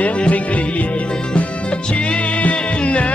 မြဲမိတ်ကလေးအချီးနာ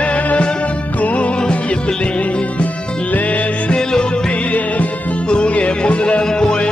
ကိုပြပလေးလဲစလို့ပြီးတဲ့သူငယ်မွန်လန်ပွဲ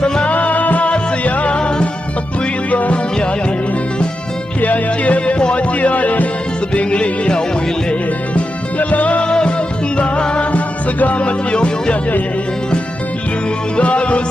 သနာစရာအသွေးသောမြာလေးဖျားကျဲပေါ်ကြရတဲ့စပင်ကလေးရဝေးလေနှလုံးသားစကားမပြောပြတဲ့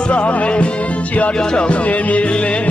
သားကိုစားမယ်ကြားချောင်းနေမြေလေလူ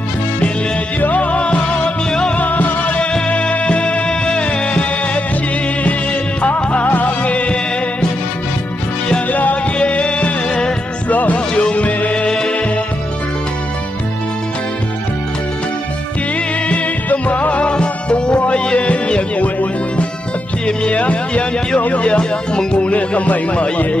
ပြန်ပြောပြမငုံနဲ့အမိုက်မရဲ့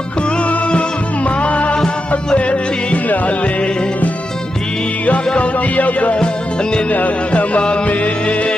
အခုမှအသက်ထိနာလေဒီကကောင်းတယောက်ကအနစ်နာခံပါမေလူ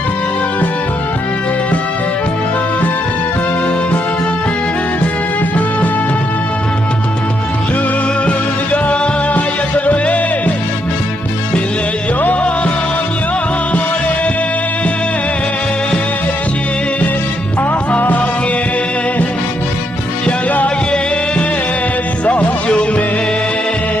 ကြုံမယ်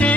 ဒီ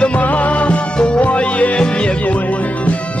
သမားဘဝရဲ့မြက်ွယ်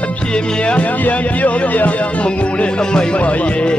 အဖြစ်များပြန်ပြောပြမငုံတဲ့အမိုက်ပါရဲ့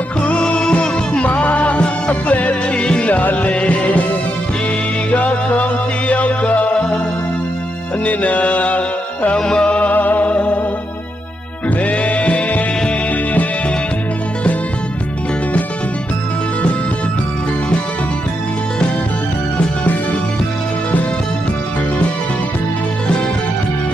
အခုမှအသက်ထိလာလေဒီကကောင်းတယောက်ကအနစ်နာအမ